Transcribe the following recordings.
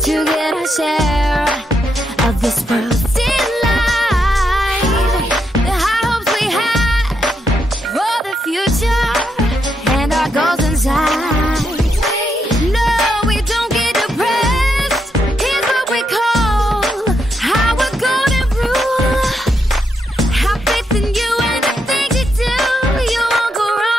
to get a share of this world.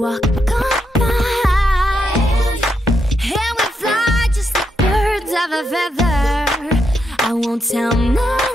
walk on by. And we fly just like birds of a feather. I won't tell no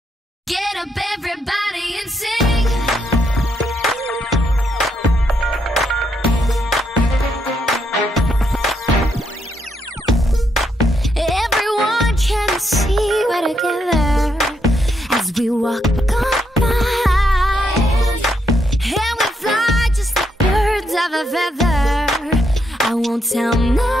tell me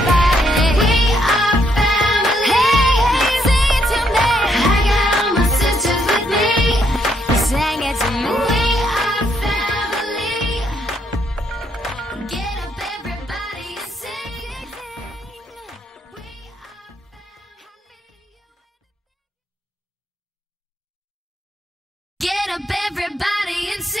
Get up, everybody, and sing.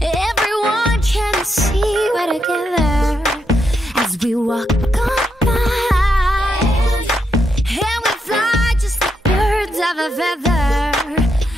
Everyone can see we're together as we walk on by. And we fly just like birds of a feather.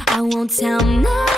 I won't tell no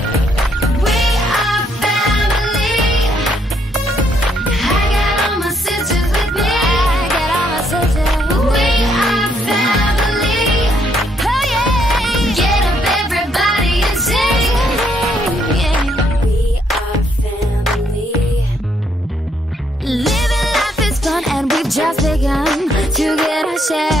写。